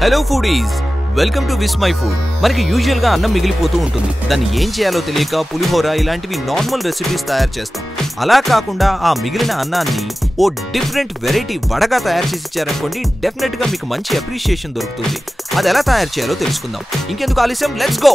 Hello foodies welcome to with my food మనకి యూజువల్గా అన్నం మిగిలిపోతూ ఉంటుంది. దాన్ని ఏం చేయాలో తెలియక పులిహోర ఇలాంటివి నార్మల్ రెసిపీస్ తయారు చేస్తాం. అలా కాకుండా ఆ మిగిలిన అన్నాన్ని ఓ డిఫరెంట్ వెరైటీ వడగా తయారు చేసి ఇచ్చారనుకోండి డెఫినెట్గా మీకు మంచి అప్రిషియేషన్ దొరుకుతుంది. అది ఎలా తయారు చేయాలో తెలుసుకుందాం. ఇంకెందుకు ఆలస్యం? లెట్స్ గో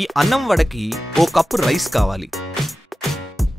ఈ అన్నం వడకి ఓ కప్పు రైస్ కావాలి.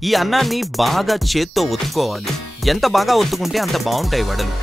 ఈ అన్నాన్ని బాగా చేత్తో ఒత్తుకోవాలి. ఎంత బాగా ఒత్తుకుంటే అంత బాగుంటాయి వడలు.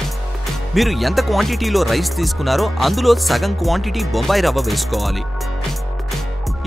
మీరు ఎంత క్వాంటిటీలో రైస్ తీసుకున్నారో అందులో సగం క్వాంటిటీ బొంబాయి రవ్వ వేసుకోవాలి.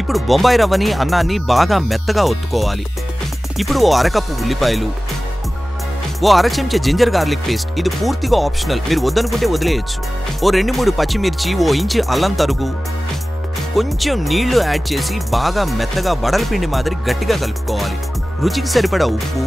ఇప్పుడు బొంబాయి రవ్వని అన్నాన్ని బాగా మెత్తగా ఒత్తుకోవాలి. ఇప్పుడు ఓ అరకప్పు ఉల్లిపాయలు. ఓ అర చెంచా జింజర్ గార్లిక్ పేస్ట్. ఇది పూర్తిగా ఆప్షనల్. మీరు వద్దనుకుంటే వదిలేయచ్చు. ఓ రెండు మూడు పచ్చిమిర్చి ఓ ఇంచి అల్లం తరుగు. కొంచెం నీళ్ళు యాడ్ చేసి బాగా మెత్తగా వడలపిండి మాదిరి గట్టిగా కలుపుకోవాలి. రుచికి సరిపడా ఉప్పు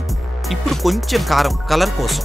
ఇప్పుడు కొంచెం కారం కలర్ కోసం.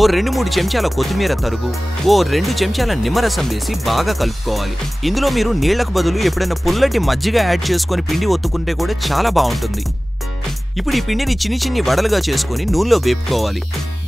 ఓ రెండు మూడు చెంచాల కొత్తిమీర తరుగు ఓ రెండు చెంచాల నిమ్మరసం వేసి బాగా కలుపుకోవాలి. ఇందులో మీరు నీళ్ళకు బదులు ఎప్పుడైనా పుల్లటి మజ్జిగ యాడ్ చేసుకొని పిండి ఒత్తుకుంటే కూడా చాలా బాగుంటుంది. ఇప్పుడు ఈ పిండిని చిన్ని చిన్ని వడలుగా చేసుకొని నూనెలో వేపుకోవాలి.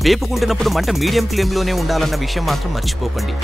వేపుకుంటున్నప్పుడు మంట మీడియం ఫ్లేమ్లోనే ఉండాలన్న విషయం మాత్రం మర్చిపోకండి.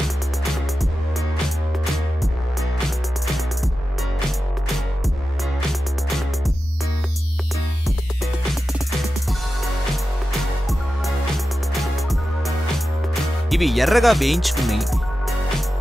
ఇవి ఎర్రగా వేయించుకుని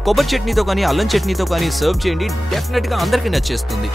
కొబ్బరి చట్నీతో కానీ అల్లం చట్నీతో కానీ సర్వ్ చేయండి. డెఫినెట్గా అందరికీ నచ్చేస్తుంది.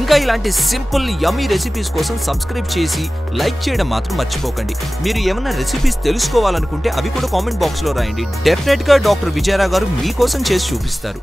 ఇంకా ఇలాంటి సింపుల్ యమీ రెసిపీస్ కోసం సబ్స్క్రైబ్ చేసి లైక్ చేయడం మాత్రం మర్చిపోకండి. మీరు ఏమైనా రెసిపీస్ తెలుసుకోవాలనుకుంటే అవి కూడా కామెంట్ బాక్స్లో రాయండి. డెఫినెట్గా డాక్టర్ విజయరా గారు మీకోసం చేసి చూపిస్తారు.